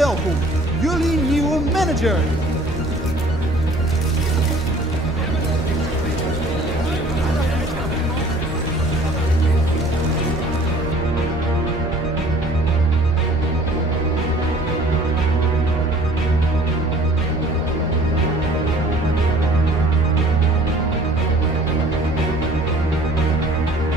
welkom, jullie nieuwe manager.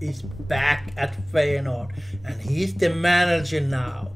Is back at Feyenoord and he's the manager now.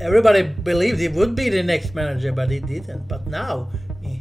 Everybody believed he would be the next manager, but he didn't. But now,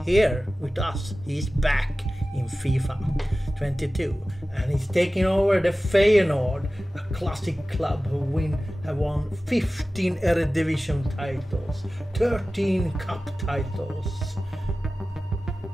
here with us, he's back in FIFA 22 and he's taking over the Feyenoord, a classic club who win have won 15 Eredivisie titles, 13 cup titles,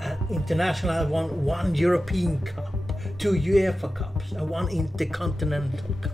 and International have won one European Cup, two UEFA Cups, and one Intercontinental Cup.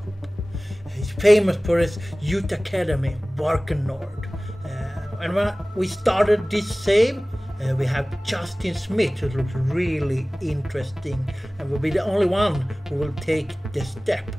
He's famous for his youth academy, Varkenoord. Uh, and when we started this save, uh, we have Justin Smith, who looks really interesting, and will be the only one who will take the step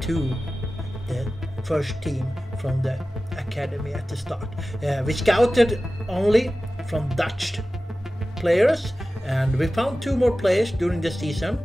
to the first team from the academy at the start. Uh, we scouted only from Dutch players and we found two more players during the season.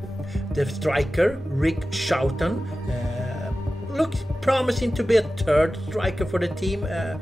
The striker Rick Schouten uh, looks promising to be a third striker for the team. Uh,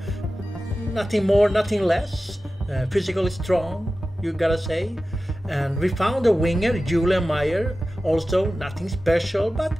nothing more, nothing less. Uh, physically strong, you gotta say. And we found a winger, Julian Meyer, also nothing special, but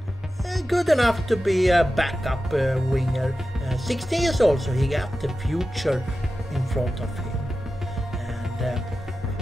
uh, good enough to be a backup uh, winger. Uh, 16 years old, so he got the future in front of him. And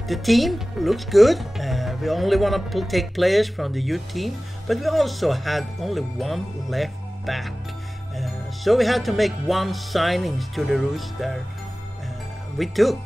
the team looks good. Uh, we only want to take players from the youth team, but we also had only one left back. Uh, so we had to make one signings to the Rooster. Uh, we took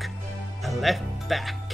a left back.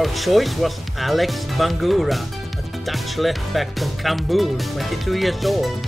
Our choice was Alex Bangura, a Dutch left back from Cambuur, 22 years old.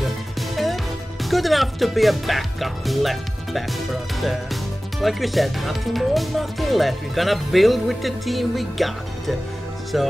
Good enough to be a backup left back for us. Uh, like we said, nothing more, nothing less. We're gonna build with the team we got. So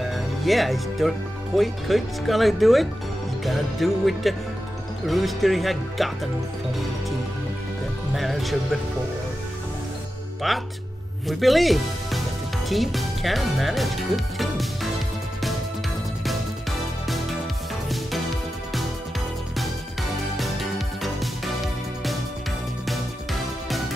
uh, yeah, is Dirk Kuyt's gonna do it? He's gonna do with the rooster he had gotten from the team, the manager before. But we believe that the team can manage good teams.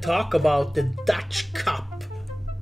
Talk about the Dutch Cup.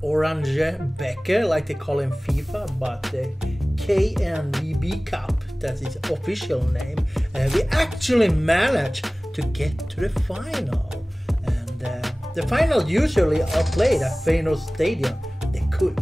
Orange Becker, like they call in FIFA, but the KNVB Cup, that's its official name, uh, we actually managed to get to the final. And uh, the final usually are played at Feyenoord Stadium, the Cup.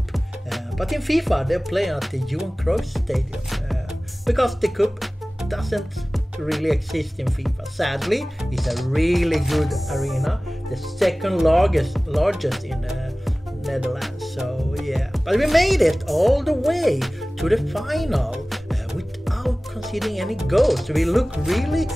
Uh, but in FIFA, they're playing at the Johan Cruyff Stadium uh, because the Cup doesn't really exist in FIFA. Sadly, it's a really good arena, the second largest largest in the Netherlands. So yeah, but we made it all the way to the final uh, without conceding any goals. So we look really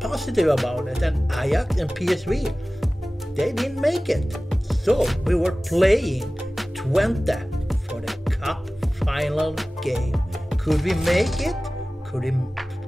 positive about it. And Ajax and PSV, they didn't make it. So we were playing Twente for the cup final game. Could we make it? Could we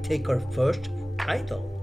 take our first title?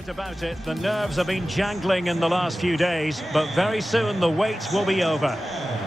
Doubt about it, the nerves have been jangling in the last few days, but very soon the wait will be over.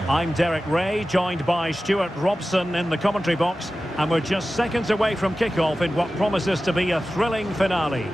I'm Derek Ray, joined by Stuart Robson in the commentary box, and we're just seconds away from kickoff in what promises to be a thrilling finale.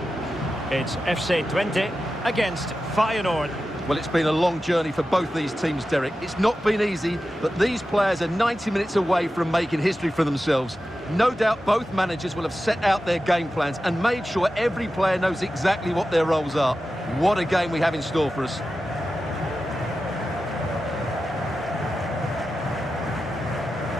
It's FC Twente against Feyenoord. Well, it's been a long journey for both these teams, Derek. It's not been easy, but these players are 90 minutes away from making history for themselves. No doubt both managers will have set out their game plans and made sure every player knows exactly what their roles are. What a game we have in store for us.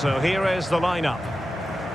So here is the lineup.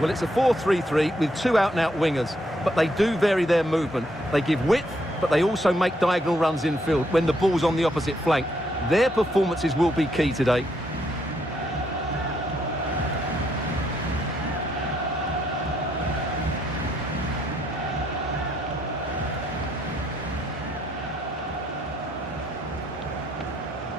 Well, it's a 4-3-3 with two out-and-out wingers, but they do vary their movement. They give width, but they also make diagonal runs infield when the ball's on the opposite flank. Their performances will be key today.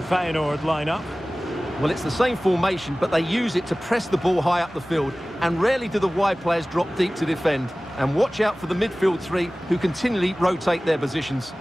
How Feyenoord line up. Well, it's the same formation, but they use it to press the ball high up the field, and rarely do the wide players drop deep to defend. And watch out for the midfield three, who continually rotate their positions.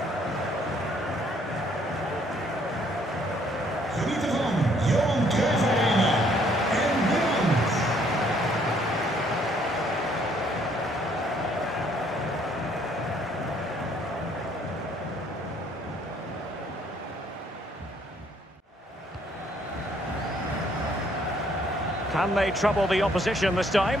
Can they trouble the opposition this time?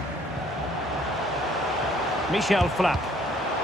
Michel Vlap.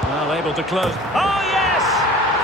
Well, able to close. Oh, yes!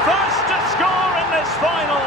First to score in this final.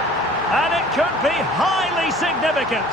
And it could be highly significant.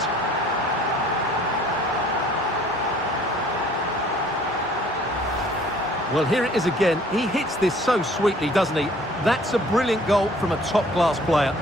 Well, here it is again. He hits this so sweetly, doesn't he? That's a brilliant goal from a top-class player.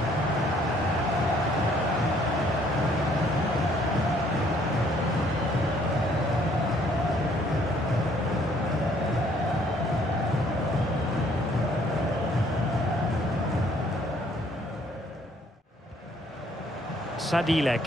Sadilek.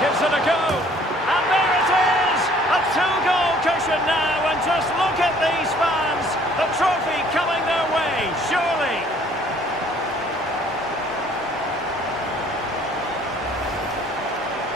Gives it a go. And there it is! A two-goal cushion now. And just look at these fans. The trophy coming their way, surely.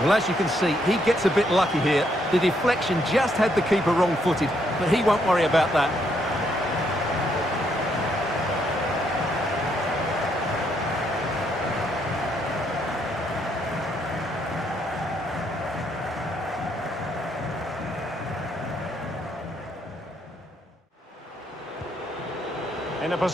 Well, as you can see, he gets a bit lucky here. The deflection just had the keeper wrong-footed, but he won't worry about that.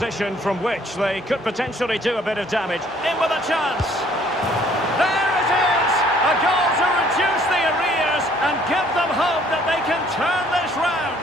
Position from which they could potentially do a bit of damage. In with a chance. There it is! A goal to reduce the arrears and give them hope that they can turn this round.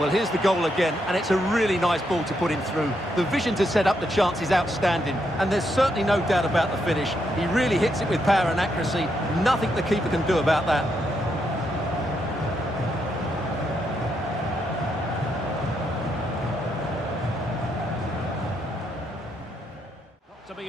Well, here's the goal again, and it's a really nice ball to put him through. The vision to set up the chance is outstanding, and there's certainly no doubt about the finish. He really hits it with power and accuracy. Nothing the keeper can do about that.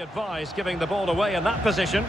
Advised, giving the ball away in that position.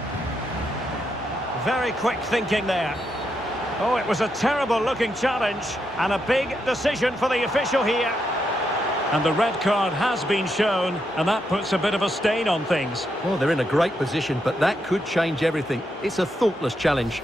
Very quick thinking there. Oh, it was a terrible looking challenge and a big decision for the official here. And the red card has been shown, and that puts a bit of a stain on things. Well, they're in a great position, but that could change everything. It's a thoughtless challenge.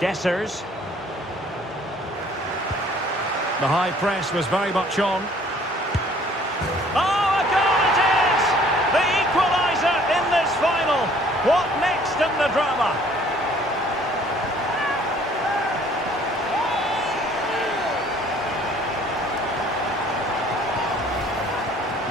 Dessers. The high press was very much on. Oh, a goal it is! The equaliser in this final. What next in the drama?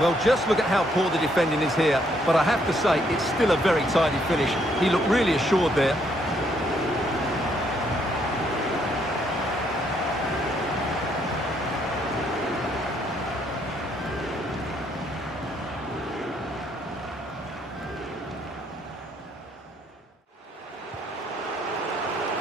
Well, just look at how poor the defending is here. But I have to say, it's still a very tidy finish. He looked really assured there.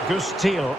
Gus Til.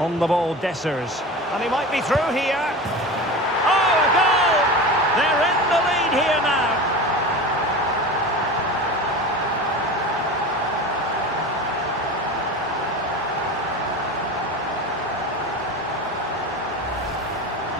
On the ball, Dessers. And he might be through here. Oh, a goal! They're in the lead here now.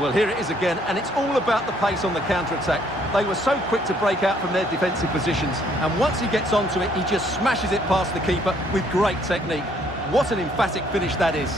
Well, here it is again, and it's all about the pace on the counter-attack. They were so quick to break out from their defensive positions, and once he gets onto it, he just smashes it past the keeper with great technique. What an emphatic finish that is.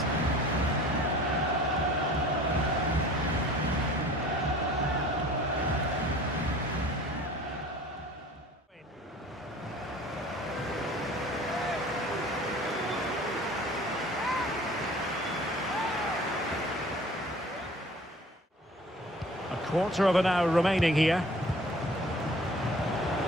A quarter of an hour remaining here.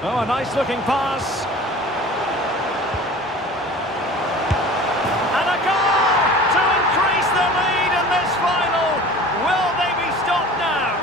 Oh, a nice looking pass. And a goal to increase the lead in this final. Will they be stopped now?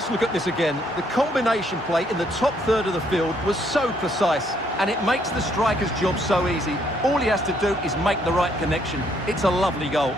Just look at this again. The combination play in the top third of the field was so precise, and it makes the striker's job so easy. All he has to do is make the right connection. It's a lovely goal.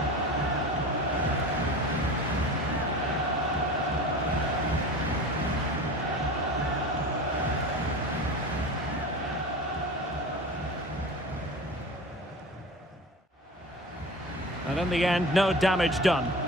And in the end, no damage done.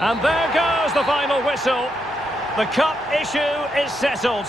And there goes the final whistle. The cup issue is settled.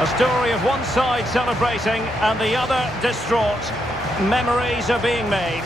A story of one side celebrating and the other distraught. Memories are being made.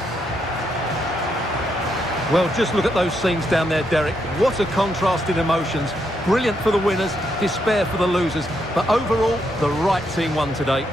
Well, just look at those scenes down there, Derek. What a contrast in emotions. Brilliant for the winners, despair for the losers. But overall, the right team won today.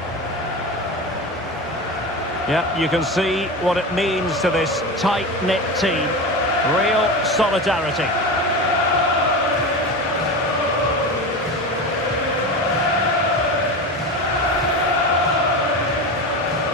Yeah, you can see what it means to this tight-knit team. Real solidarity.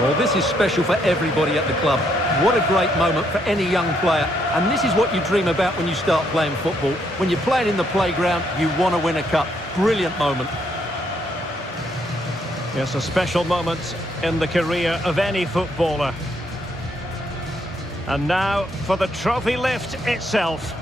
Well, this is special for everybody at the club. What a great moment for any young player. And this is what you dream about when you start playing football. When you're playing in the playground, you want to win a cup. Brilliant moment. Yes, a special moment in the career of any footballer. And now for the trophy lift itself.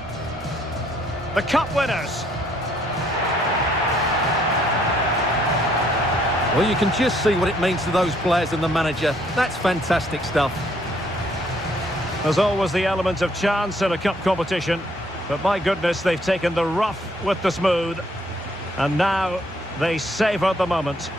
The cup winners. Well, you can just see what it means to those players and the manager. That's fantastic stuff. There's always the element of chance in a cup competition. But my goodness, they've taken the rough with the smooth. And now they savour the moment.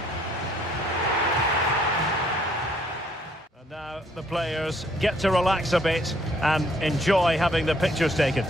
And now the players get to relax a bit and enjoy having the pictures taken.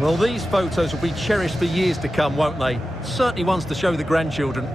Well, these photos will be cherished for years to come, won't they? Certainly ones to show the grandchildren.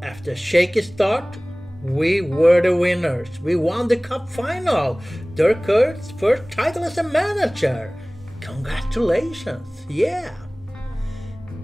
After a shaky start, we were the winners. We won the cup final. Dirk Kuyt's first title as a manager. Congratulations, yeah.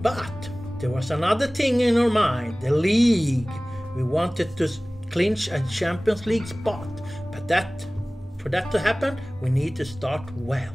But there was another thing in our mind the league. We wanted to clinch a Champions League spot, but that for that to happen, we need to start well.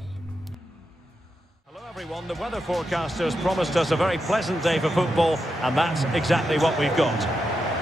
Hello everyone. The weather forecasters promised us a very pleasant day for football, and that's exactly what we've got.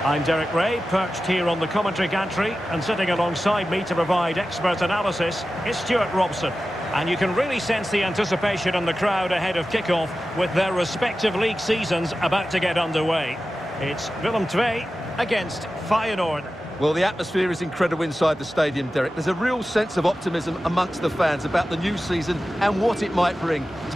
I'm Derek Ray, perched here on the commentary gantry, and sitting alongside me to provide expert analysis is Stuart Robson. And you can really sense the anticipation in the crowd ahead of kick-off with their respective league seasons about to get underway. It's Willem II against Feyenoord. Well, the atmosphere is incredible inside the stadium, Derek. There's a real sense of optimism amongst the fans about the new season and what it might bring. It's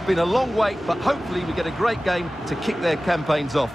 been a long wait, but hopefully we get a great game to kick their campaigns off.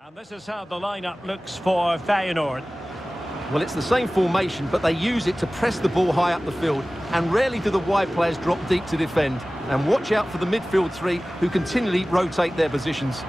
And this is how the lineup looks for Feyenoord. Well, it's the same formation, but they use it to press the ball high up the field, and rarely do the wide players drop deep to defend. And watch out for the midfield three, who continually rotate their positions.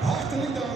Hartelijk dank.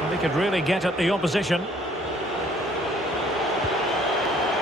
Well, he could really get at the opposition.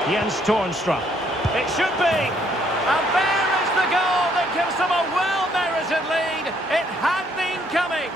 Jens Toornstra. It should be! And there is the goal that gives them a well-merited lead. It had been coming.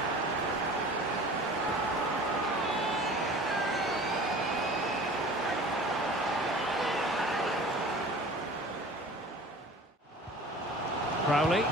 Crowley.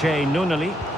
Che Nunnely.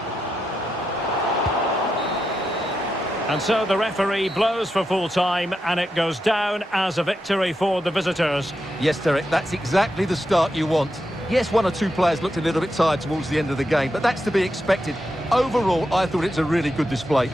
And so the referee blows for full time and it goes down as a victory for the visitors. Yes, Derek, that's exactly the start you want. Yes, one or two players looked a little bit tired towards the end of the game, but that's to be expected. Overall, I thought it was a really good display.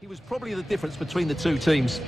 He was probably the difference between the two teams.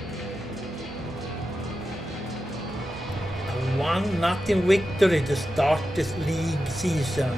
A one nothing victory to start this league season.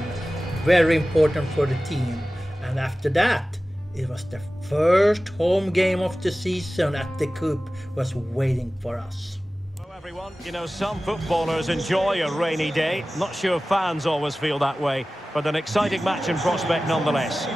Very important for the team. And after that, it was the first home game of the season at the Kuip was waiting for us. Hello everyone, you know some footballers enjoy a rainy day. Not sure fans always feel that way, but an exciting match in prospect nonetheless.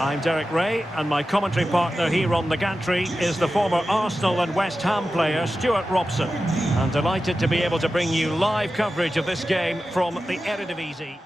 I'm Derek Ray and my commentary partner here on the gantry is the former Arsenal and West Ham player Stuart Robson. I'm delighted to be able to bring you live coverage of this game from the Eredivisie.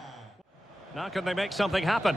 Now can they make something happen?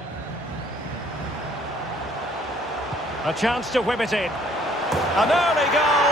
A chance to whip it in. An early goal.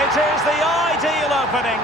It is the ideal opening.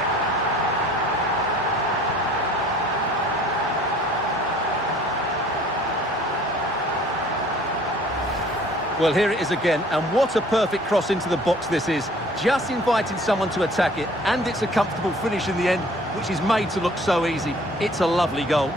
Well, here it is again, and what a perfect cross into the box this is. Just inviting someone to attack it, and it's a comfortable finish in the end, which is made to look so easy. It's a lovely goal.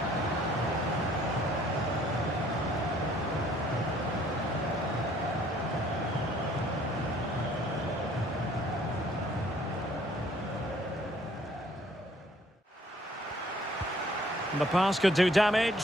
And the pass could do damage.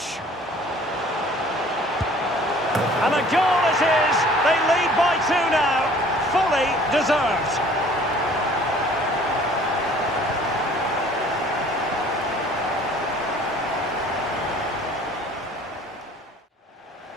And a goal it is! They lead by two now. Fully deserved.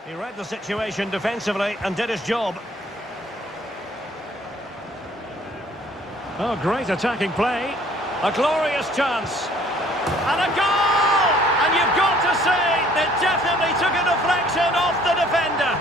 He read the situation defensively and did his job. Oh, great attacking play. A glorious chance. And a goal! And you've got to say, it definitely took a deflection off the defender.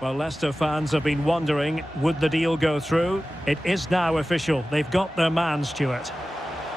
Well, Leicester fans have been wondering, would the deal go through? It is now official. They've got their man, Stuart.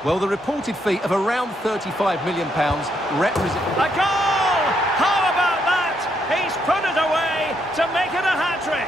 Well, the reported fee of around £35 million represents... A goal! How about that? He's put it away to make it a hat-trick.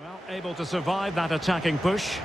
Well, able to survive that attacking push.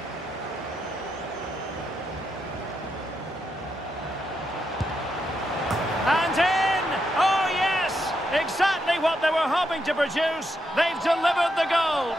And in! Oh, yes! Exactly what they were hoping to produce. They've delivered the goal.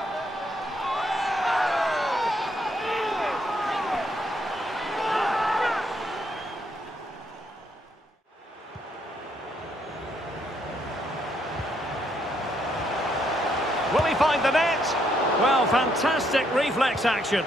Will he find the net? Well, fantastic reflex action.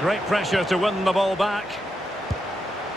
Great pressure to win the ball back.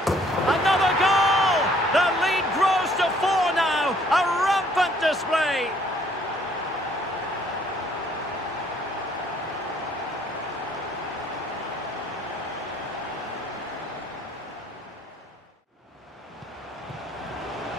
Another goal! The lead grows to four now. A rampant display.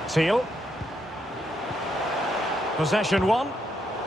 Til. Possession one.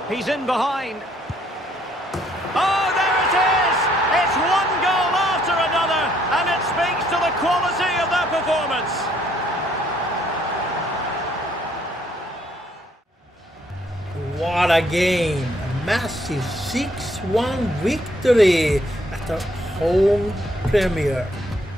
He's in behind. Oh, there it is! It's one goal after another, and it speaks to the quality of their performance. What a game! A massive 6-1 victory at our home premiere.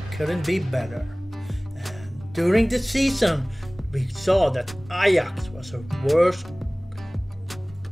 Couldn't be better. And during the season, we saw that Ajax was our worst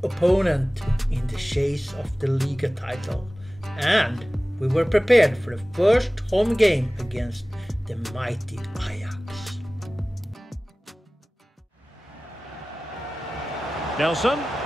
opponent in the chase of the Liga title. And we were prepared for the first home game against the mighty Ajax. Nelson.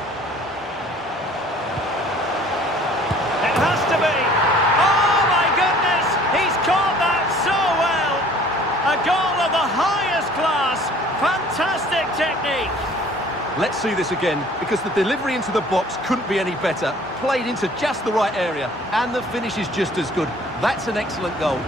Let's see this again, because the delivery into the box couldn't be any better. Played into just the right area, and the finish is just as good. That's an excellent goal.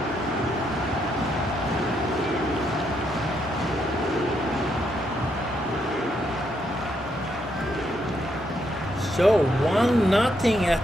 So one nothing at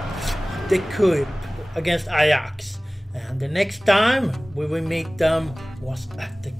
the Kuip against Ajax, and the next time we will meet them was at the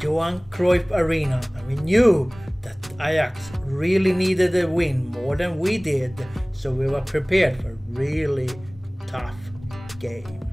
Johan Cruyff Arena, and we knew that Ajax really needed a win more than we did, so we were prepared for a really tough game.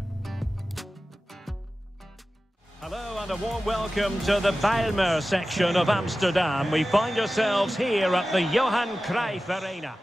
Hello and a warm welcome to the Bijlmer section of Amsterdam. We find ourselves here at the Johan Cruyff Arena.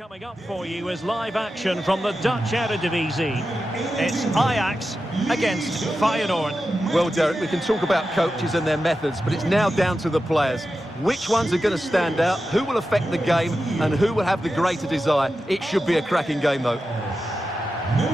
Coming up for you is live action from the Dutch Eredivisie. It's Ajax against Feyenoord. Well, Derek, we can talk about coaches and their methods, but it's now down to the players. Which ones are going to stand out, who will affect the game, and who will have the greater desire? It should be a cracking game, though.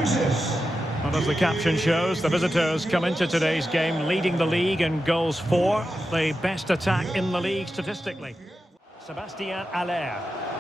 6. And as the caption shows, the visitors come into today's game leading the league in goals for, the best attack in the league statistically. Sébastien Haller.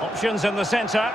Options in the centre.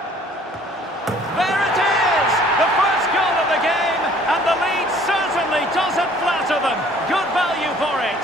There it is! The first goal of the game, and the lead certainly doesn't flatter them. Good value for it.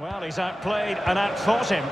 Well, he's outplayed and outthought him.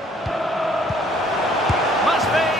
Must be.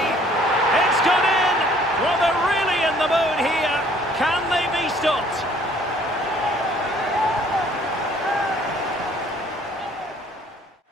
It's gone in. Well, they're really in the mood here. Can they be stopped?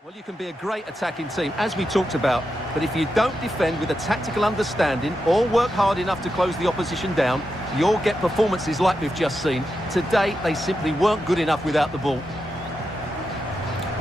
Well, you can be a great attacking team, as we talked about, but if you don't defend with a tactical understanding or work hard enough to close the opposition down, you'll get performances like we've just seen. Today, they simply weren't good enough without the ball.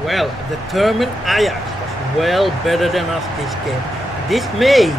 Well, determined Ajax was well better than us this game. This made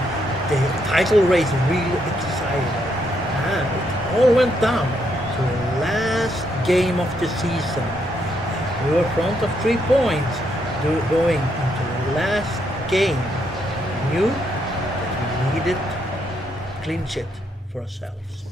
the title race really exciting. And it all went down to the last game of the season. We were front of three points do- going into the last game. Knew that we needed to clinch it for ourselves.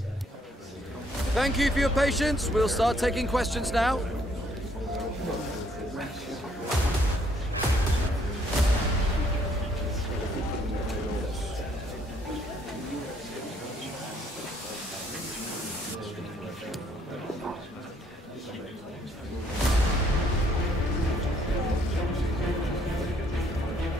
Thank you for your patience. We'll start taking questions now.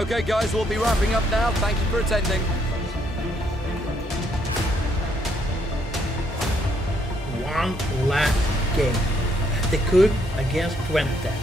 Okay, guys, we'll be wrapping up now. Thank you for attending. One last game. They could against Twente.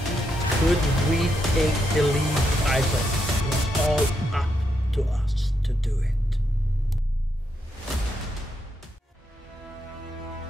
Could we take the league title? It was all up to us to do it.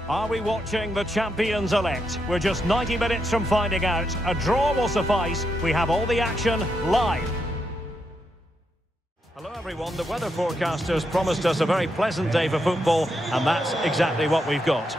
Are we watching the champions elect? We're just 90 minutes from finding out. A draw will suffice. We have all the action live. Everyone, the weather forecasters promised us a very pleasant day for football and that's exactly what we've got.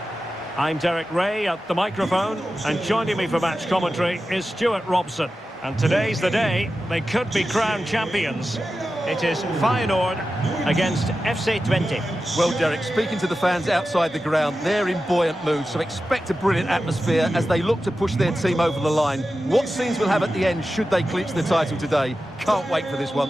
I'm Derek Ray at the microphone and joining me for match commentary is Stuart Robson. And today's the day they could be crowned champions. It is Feyenoord against FC Twente. Well, Derek, speaking to the fans outside the ground, they're in buoyant mood, so expect a brilliant atmosphere as they look to push their team over the line. What scenes we'll have at the end should they clinch the title today? Can't wait for this one.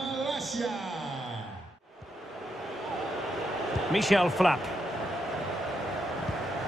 Michel Vlap.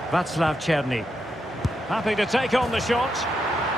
Václav Černý. Happy to take on the shot.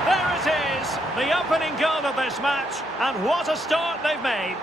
There it is! The opening goal of this match, and what a start they've made.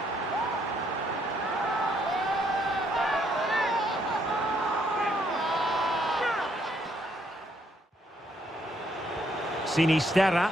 Sinisterra.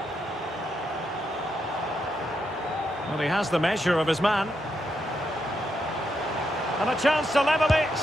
Well, he has the measure of his man. And a chance to level it.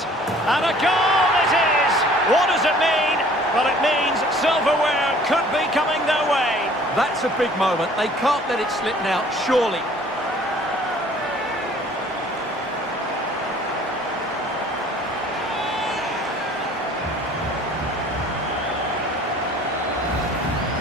And a goal it is! What does it mean? Well, it means silverware could be coming their way. That's a big moment. They can't let it slip now, surely.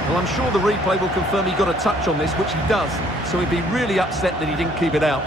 Well, I'm sure the replay will confirm he got a touch on this, which he does. So he'd be really upset that he didn't keep it out.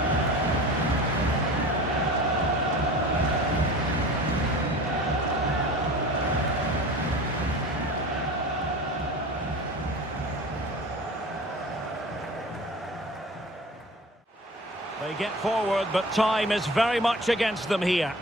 But time is very much against them here.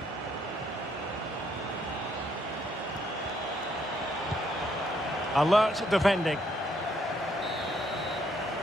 Alert defending.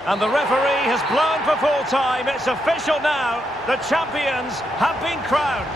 And the referee has blown for full time. It's official now. The champions have been crowned.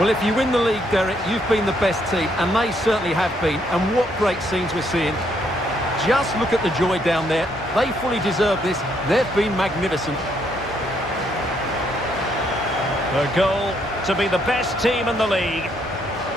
Well, if you win the league, Derek, you've been the best team, and they certainly have been. And what great scenes we're seeing. Just look at the joy down there. They fully deserve this. They've been magnificent. Their goal to be the best team in the league.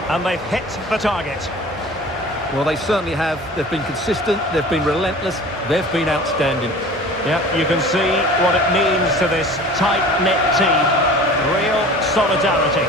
And they've hit the target. Well, they certainly have. They've been consistent, they've been relentless, they've been outstanding. Yep, you can see what it means to this tight-knit team. Real solidarity.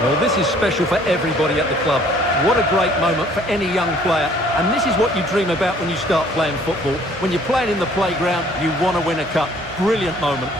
Well, this is special for everybody at the club. What a great moment for any young player. And this is what you dream about when you start playing football. When you're playing in the playground, you want to win a cup. Brilliant moment.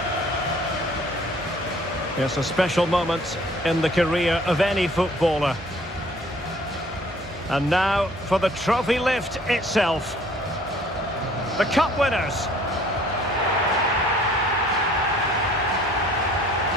Yes, a special moment in the career of any footballer. And now for the trophy lift itself. The cup winners.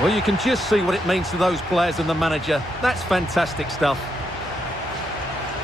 Well, you can just see what it means to those players and the manager. That's fantastic stuff.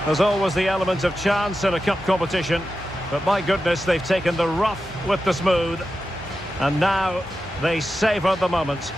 There's always the element of chance in a cup competition. But my goodness, they've taken the rough with the smooth. And now they savour the moment.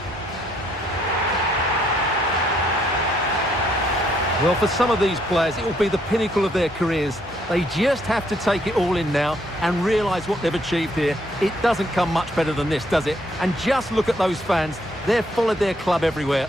Well, for some of these players, it will be the pinnacle of their careers. They just have to take it all in now and realise what they've achieved here. It doesn't come much better than this, does it? And just look at those fans. They've followed their club everywhere.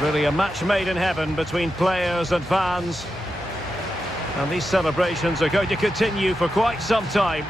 Really a match made in heaven between players and fans. And these celebrations are going to continue for quite some time.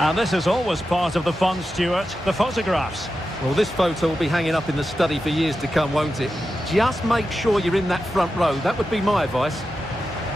And this is always part of the fun, Stuart, the photographs. Well, this photo will be hanging up in the study for years to come, won't it? Just make sure you're in that front row. That would be my advice.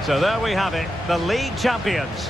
So there we have it, the league champions.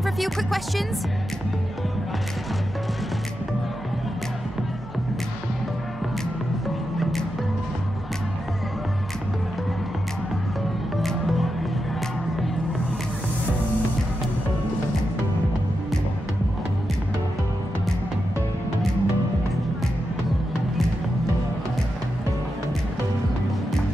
Time for a few quick questions.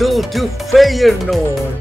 Title to Feyenoord.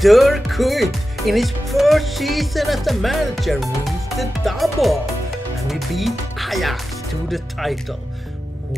Dirk Kuyt, in his first season as a manager, wins the double. And we beat Ajax to the title.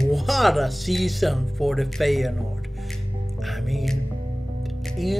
What a season for the Feyenoord. I mean,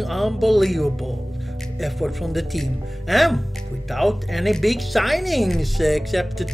unbelievable effort from the team. And without any big signings except the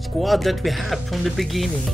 squad that we had from the beginning.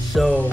So,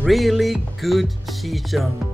really good season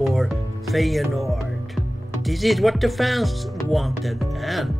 for Feyenoord. This is what the fans wanted and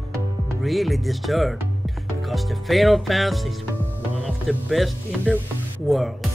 really deserved because the Feyenoord fans is one of the best in the world,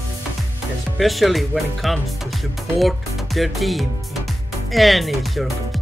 especially when it comes to support their team in any circumstances.